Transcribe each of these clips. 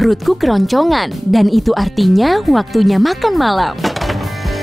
Perutku keroncongan, dan itu artinya waktunya makan malam.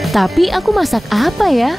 Tapi aku masak apa ya?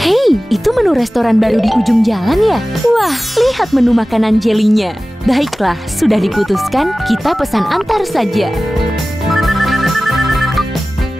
Hei, itu menu restoran baru di ujung jalan ya? Wah, lihat menu makanan jelinya. Baiklah, sudah diputuskan, kita pesan antar saja.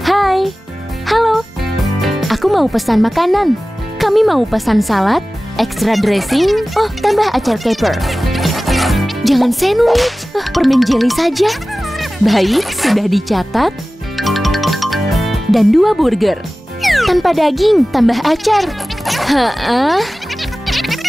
Hai, halo. Aku mau pesan makanan. Kami mau pesan salad, extra dressing, oh tambah acar caper. Jangan sandwich, oh, permen jelly saja. Baik, sudah dicatat. Dan dua burger. Tanpa daging, tambah acar. Hah?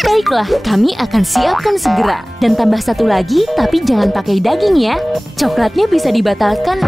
Baiklah, kami akan siapkan segera. Dan tambah satu lagi, tapi jangan pakai daging ya. Coklatnya bisa dibatalkan.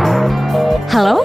Halo?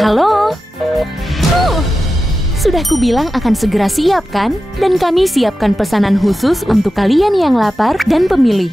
Halo? Sudah kubilang akan segera siap kan? Dan kami siapkan pesanan khusus untuk kalian yang lapar dan pemilih.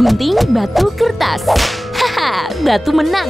Gunting, batu, kertas. Haha, batu menang.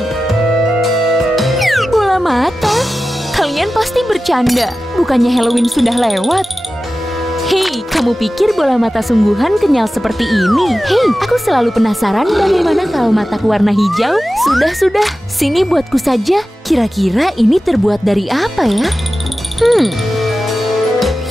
Bola mata? Kalian pasti bercanda. Bukannya Halloween sudah lewat? Hei, kamu pikir bola mata sungguhan kenyal seperti ini? Hei, aku selalu penasaran bagaimana kalau mataku warna hijau? Sudah-sudah, sini buatku saja. Kira-kira ini terbuat dari apa ya? Hmm,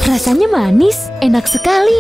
rasanya manis, enak sekali.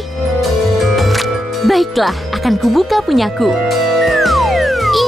Baiklah, akan kubuka punyaku.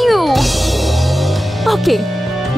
Iu. Oke,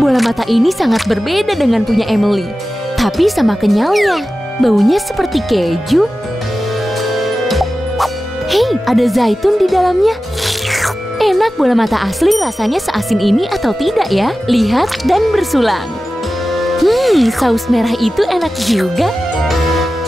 bola mata ini sangat berbeda dengan punya Emily. Tapi sama kenyalnya, baunya seperti keju. Hei, ada zaitun di dalamnya. Enak bola mata asli rasanya seasin ini atau tidak ya? Lihat dan bersulang. Hmm, saus merah itu enak juga.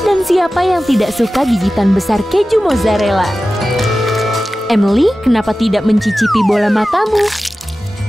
Dan siapa yang tidak suka gigitan besar keju mozzarella? Emily, kenapa tidak mencicipi bola matamu?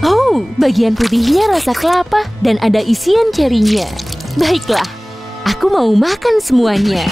Oh, bagian putihnya rasa kelapa dan ada isian cerinya. Baiklah, aku mau makan semuanya.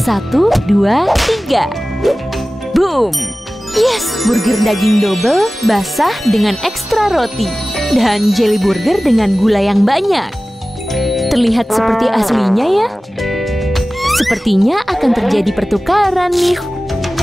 Satu, dua, tiga. Boom! Yes, burger daging double basah dengan ekstra roti. Dan jelly burger dengan gula yang banyak. Terlihat seperti aslinya ya? Sepertinya akan terjadi pertukaran nih.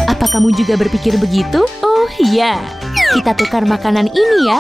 Apa kamu juga berpikir begitu? Oh iya, kita tukar makanan ini ya.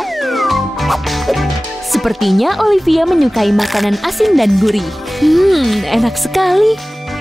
Sepertinya Olivia menyukai makanan asin dan gurih. Hmm, enak sekali.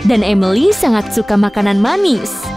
Dan Emily sangat suka makanan manis.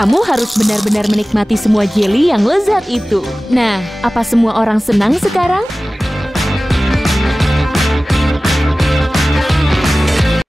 Kamu harus benar-benar menikmati semua jelly yang lezat itu. Nah, apa semua orang senang sekarang?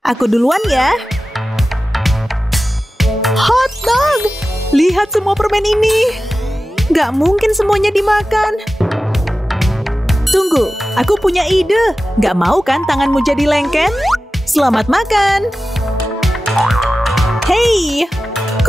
Aku duluan ya. Hot dog! Lihat semua permen ini. Gak mungkin semuanya dimakan. Tunggu, aku punya ide. Gak mau kan tanganmu jadi lengket? Selamat makan. Hei,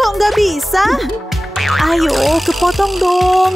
kok nggak bisa? Ayo, kepotong dong.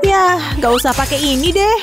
Ya, gak usah pakai ini deh.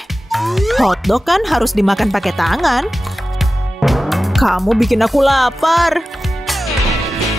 Hotdog kan harus dimakan pakai tangan. Kamu bikin aku lapar.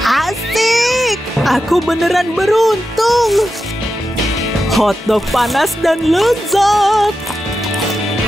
Asik! Aku beneran beruntung. Hotdog panas dan lezat.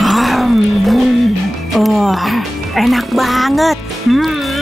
Hmm, oh, enak banget. Hmm,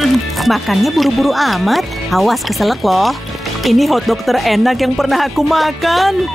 makannya buru-buru amat. Awas keselak loh. Ini hotdog terenak yang pernah aku makan.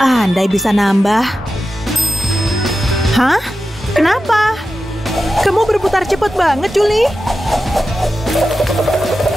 Andai bisa nambah. Hah? Kenapa? Kamu berputar cepat banget, Juli.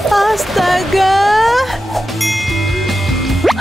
Astaga.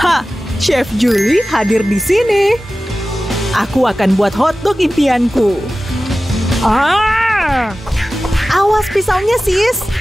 Ha, Chef Julie hadir di sini. Aku akan buat hotdog impianku. Ah! Awas pisaunya, sis.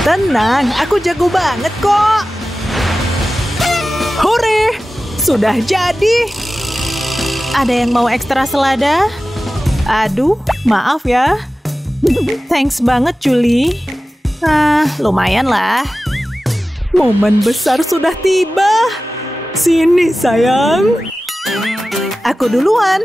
Tenang, aku jago banget kok. Hore! Sudah jadi. Ada yang mau ekstra selada? Aduh, maaf ya. Thanks banget, Julie. Ah, lumayan lah. Momen besar sudah tiba. Sini, sayang. Aku duluan.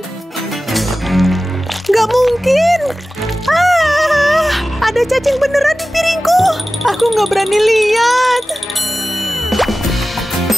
Gak mungkin. Ah, ada cacing beneran di piringku. Aku gak berani lihat.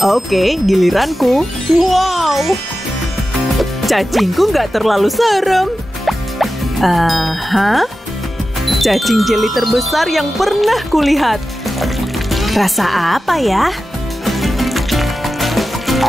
Oke, giliranku. Wow. Cacingku gak terlalu serem. Aha. Cacing jeli terbesar yang pernah kulihat. Rasa apa ya?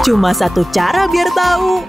Cuma satu cara biar tahu.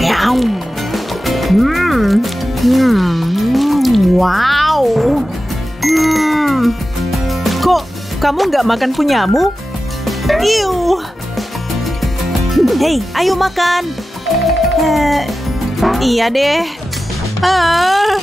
Yaum. Hmm. Hmm. Wow. Hmm. Kok kamu nggak makan punyamu? Iu. Hei, ayo makan. Eh, iya deh. Ah.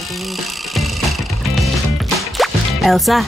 Elsa,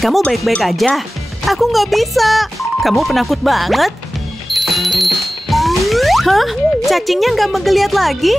kamu baik-baik aja. Aku nggak bisa. Kamu penakut banget. Hah? Cacingnya nggak menggeliat lagi?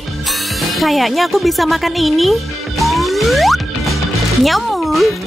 Kayaknya aku bisa makan ini. Nyam.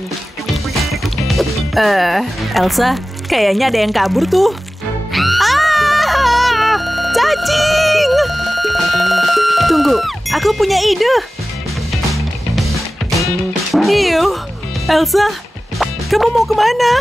Eh, Elsa, kayaknya ada yang kabur tuh. Ah! Cacing! Tunggu, aku punya ide. Iu, Elsa, kamu mau ke mana?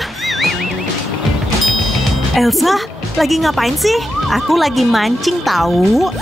Elsa, lagi ngapain sih? Aku lagi mancing tahu.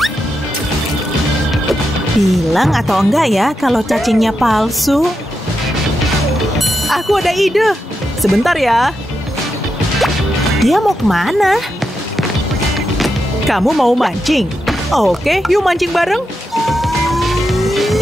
Bilang atau enggak ya kalau cacingnya palsu? Aku ada ide. Sebentar ya. Dia mau ke mana? Kamu mau mancing? Oke, yuk mancing bareng.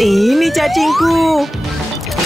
Ini cacingku.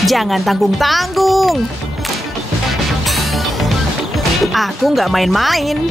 Jangan tanggung-tanggung. Aku nggak main-main.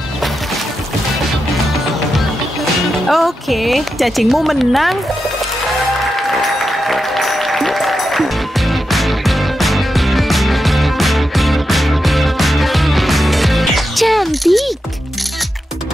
Oke, cacingmu menang.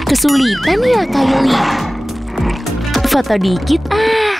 Kesulitan ya, Kylie. Foto dikit ah.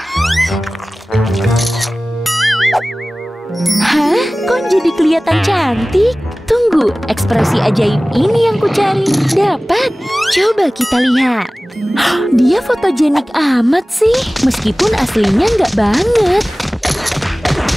Hah? Kok jadi kelihatan cantik? Tunggu, ekspresi ajaib ini yang kucari. Dapat. Coba kita lihat. Dia fotogenik amat sih. Meskipun aslinya nggak banget.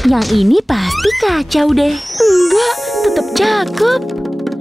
Yang ini pasti kacau deh. Enggak, tetap cakep.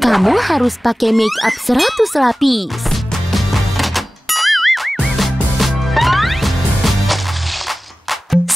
Kamu harus pakai make up 100 lapis.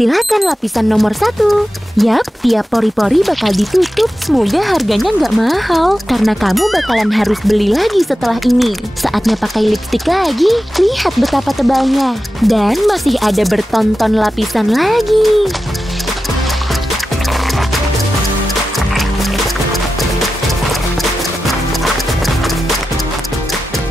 Silakan lapisan nomor satu. Yap, tiap pori-pori bakal ditutup. Semoga harganya nggak mahal. Karena kamu bakalan harus beli lagi setelah ini. Saatnya pakai lipstick lagi. Lihat betapa tebalnya. Dan masih ada bertonton lapisan lagi.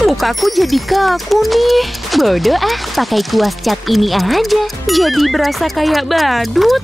Mukaku jadi kaku nih. Bodoh ah, pakai kuas cat ini aja. Jadi berasa kayak badut.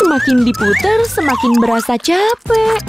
Semakin diputar, semakin berasa capek.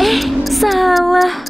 Eh, salah.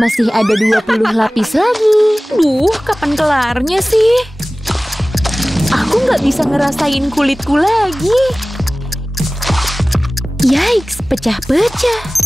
Masih ada 20 lapis lagi. Duh, kapan kelarnya sih? Aku nggak bisa ngerasain kulitku lagi. Yikes, pecah-pecah.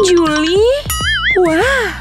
Julie? Wah,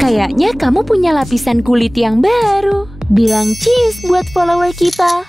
kayaknya kamu punya lapisan kulit yang baru. Bilang cheese buat follower kita.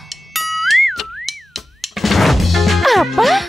Apa?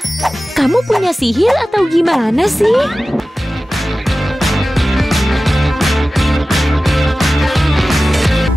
Kamu punya sihir atau gimana sih?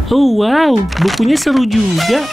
Oh wow, bukunya seru juga.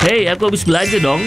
Hei, aku habis belanja dong.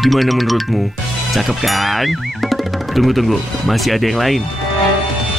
Gimana menurutmu? Cakep kan? Tunggu, tunggu. Masih ada yang lain.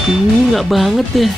Uh, nggak banget deh.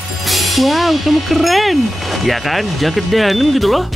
Wow, kamu keren. Ya kan? Jaket denim gitu loh.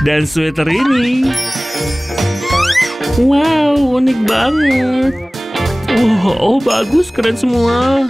Dan sweater ini. Wow, unik banget. Oh, oh bagus, keren semua.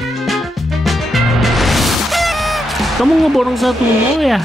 Kamu ngeborong satu mau ya?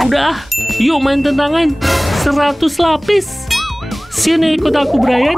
Udah, yuk main tentangan. 100 lapis. Sini ikut aku, Brian.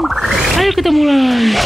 Ayo kita mulai.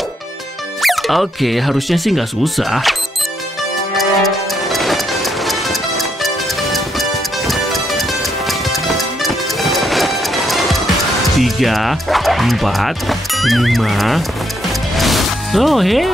Oke, harusnya sih nggak susah. Tiga, empat, lima. Oh, hey,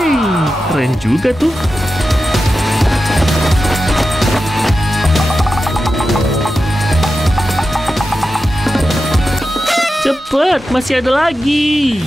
keren juga tuh. Masih ada lagi.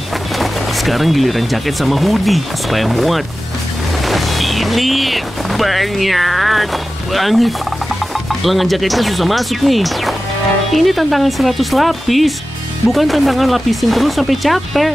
Sekarang giliran jaket sama hoodie supaya muat. Ini banyak banget. Lengan jaketnya susah masuk nih. Ini tantangan 100 lapis, bukan tantangan lapisin terus sampai capek.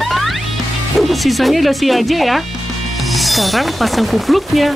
Sisanya dasi aja ya. Sekarang pasang kupluknya.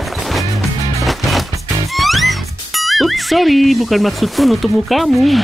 Ups, sorry, bukan maksudku nutup mukamu.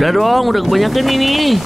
Udah dong, udah kebanyakan ini.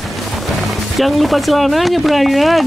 Jangan lupa celananya, Brian.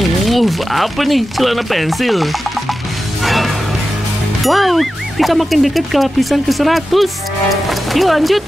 Uh, apa nih? Celana pensil. Wow, kita makin dekat ke lapisan ke 100. Yuk lanjut.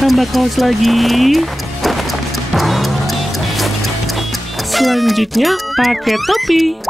Tambah kaos lagi. Selanjutnya pakai topi.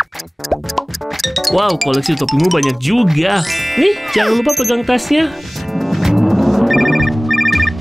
Wow, koleksi topimu banyak juga. Jangan lupa pegang tasnya.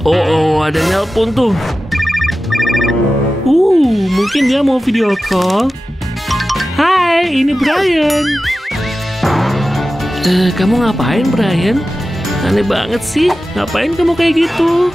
Oh, oh, ada nelpon tuh. Uh, mungkin dia mau video call. Hai, ini Brian. Eh, kamu ngapain, Brian? Aneh banget sih, ngapain kamu kayak gitu?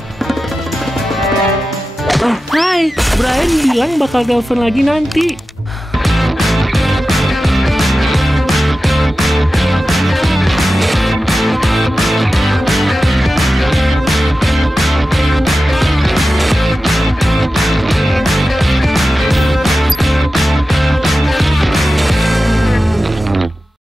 Oh, hai, Brian bilang bakal telepon lagi nanti.